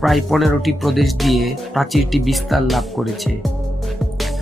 প্রায় পনেরোটি প্রদেশ দিয়ে প্রাচীরটি বিস্তার লাভ করেছে।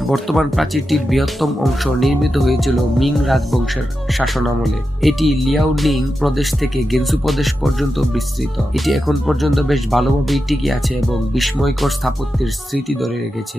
বর্তমান প্রাচীরটির বৃহত্তম অংশ নির্মিত হয়েছিল মিং রাজবংশের শাসনামলে। এটি লিয়াওনিং প্রদেশ থেকে গেনসু প্রদেশ পর্যন্ত বিস্তৃত। এটি এখন পর্যন্ত বেশ ভালোভাবেই টিকে আছে এবং বিস্ময়কর স্থাপত্যের স্মৃতি ধরে রেখেছে।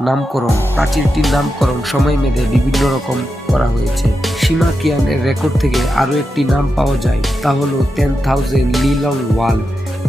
নামকরণ, প্রাচীরটির নামকরণ সময় মেধে বিভিন্ন রকম করা হয়েছে। সীমা কিয়ানের রেকর্ড থেকে আরও একটি নাম পাওয়া যায়, তা হল টেন থাউজেন্ড লিলং ওয়াল।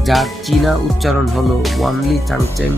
যার চীনা উচ্চারণ হল ওয়ানলি চাংচেং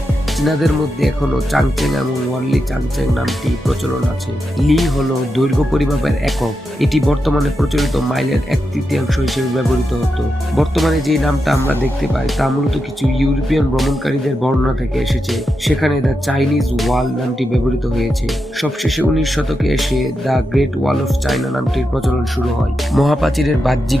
চীনাদের মধ্যে এখনও চাংচেং এবং ওয়ানলি চাংচেং নামটি প্রচলন আছে। লি হলো দৈর্ঘ্য পরিমাপের একক। এটি বর্তমানে প্রচলিত মাইলের এক তৃতীয়াংশ হিসেবে ব্যবহৃত হতো। বর্তমানে যে নামটা আমরা দেখতে পাই, তা মূলত কিছু ইউরোপিয়ান ভ্রমণকারীদের বর্ণনা থেকে এসেছে। সেখানে দ্য চাইনিজ ওয়াল নামটি ব্যবহৃত হয়েছে। সবশেষে উনিশ শতকে এসে the great wall of China নামটির প্রচলন শুরু হয়। মহাপ্রাচীরের বাহ্যিক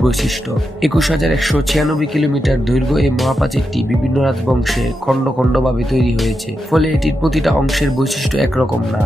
বৈশিষ্ট্য। একুশ হাজার একশো ছিয়ানব্বই কিলোমিটার দৈর্ঘ্য এই মহাপ্রাচীরটি বিভিন্ন রাজবংশে খণ্ড খণ্ডভাবে তৈরি হয়েছে ফলে এটির প্রতিটা অংশের বৈশিষ্ট্য একরকম না।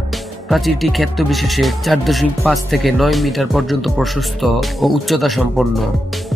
প্রাচীরটি ক্ষেত্র বিশেষে চার দশমিক পাঁচ থেকে নয় মিটার পর্যন্ত প্রশস্ত ও উচ্চতা সম্পন্ন।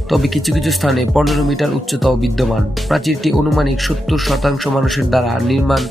তবে কিছু কিছু স্থানে পনেরো মিটার উচ্চতাও বিদ্যমান। প্রাচীরটি অনুমানিক সত্তর শতাংশ মানুষের দ্বারা নির্মাণ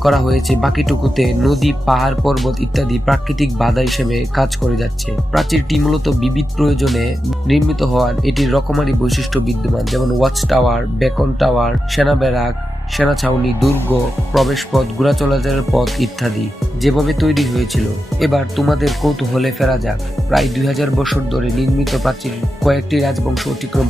করা হয়েছে। বাকিটুকুতে নদী, পাহাড়, পর্বত ইত্যাদি প্রাকৃতিক বাধা হিসেবে কাজ করে যাচ্ছে। প্রাচীরটি মূলত বিবিধ প্রয়োজনে নির্মিত হওয়ার এটির রকমারি বৈশিষ্ট্য বিদ্যমান, যেমন ওয়াচ টাওয়ার বেকন টাওয়ার সেনা ব্যারাক সেনা ছাউনি, দুর্গ, প্রবেশপথ ঘোড়া চলাচলের পথ ইত্যাদি যেভাবে তৈরি হয়েছিল। এবার তোমাদের কৌতূহলে ফেরা যাক। প্রায় দুই হাজার বছর ধরে নির্মিত প্রাচীর কয়েকটি রাজবংশ অতিক্রম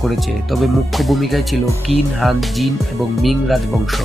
করেছে, তবে মুখ্য ভূমিকায় ছিল কিন, হান, জিন এবং মিং রাজবংশ।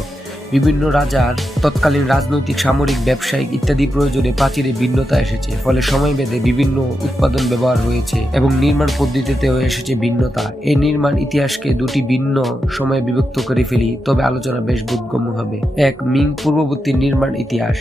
বিভিন্ন রাজার তৎকালীন রাজনৈতিক, সামরিক, ব্যবসায়িক ইত্যাদি প্রয়োজনে প্রাচীরে ভিন্নতা এসেছে। ফলে সময় বেঁধে বিভিন্ন উৎপাদন ব্যবহার হয়েছে এবং নির্মাণ পদ্ধতিতেও এসেছে ভিন্নতা। এই নির্মাণ ইতিহাসকে দুটি ভিন্ন সময়ে বিভক্ত করে ফেলি, তবে আলোচনা বেশ বোধগম্য হবে। এক, মিং পূর্ববর্তী নির্মাণ ইতিহাস।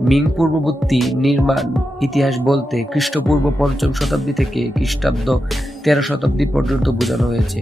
মিং পূর্ববর্তী নির্মাণ ইতিহাস বলতে খ্রিস্টপূর্ব পঞ্চম শতাব্দী থেকে খ্রিস্টাব্দ তেরো শতাব্দী পর্যন্ত বোঝানো হয়েছে।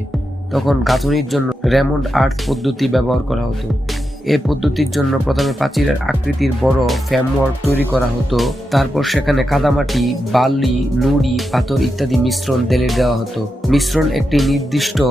তখন গাঁথনির জন্য রেমন্ড আর্থ পদ্ধতি ব্যবহার করা হতো। এ পদ্ধতির জন্য প্রথমে প্রাচীরের আকৃতির বড় ফ্রেমওয়ার্ক তৈরি করা হতো। তারপর সেখানে কাদামাটি, বালি, নুড়ি, পাথর ইত্যাদি মিশ্রণ দেলে দেওয়া হতো। মিশ্রণ একটি নির্দিষ্ট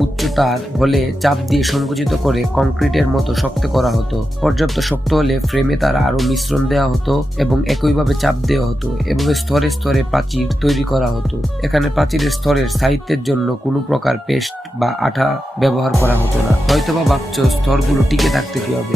উচ্চতার হলে চাপ দিয়ে সংকুচিত করে কংক্রিটের মতো শক্ত করা হতো। পর্যাপ্ত শক্ত হলে ফ্রেমে তার আরও মিশ্রণ দেওয়া হতো এবং একইভাবে চাপ দেওয়া হতো এভাবে স্তরে স্তরে প্রাচীর তৈরি করা হতো। এখানে প্রাচীরের স্তরের সাহিত্যের জন্য কোনো প্রকার পেস্ট বা আঠা ব্যবহার করা হতো না। হয়তোবা ভাবছ স্তরগুলো টিকে থাকতে কি হবে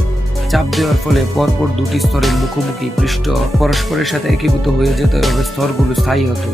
চাপ দেওয়ার ফলে পরপর দুটি স্তরের মুখোমুখি পৃষ্ঠ পরস্পরের সাথে একীভূত হয়ে যেত এবং স্তরগুলো স্থায়ী হতো।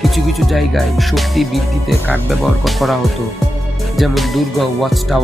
কিছু কিছু জায়গায় শক্তি বৃদ্ধিতে কাঠ ব্যবহার করা হতো। যেমন দুর্গ ওয়াচ টাওয়ার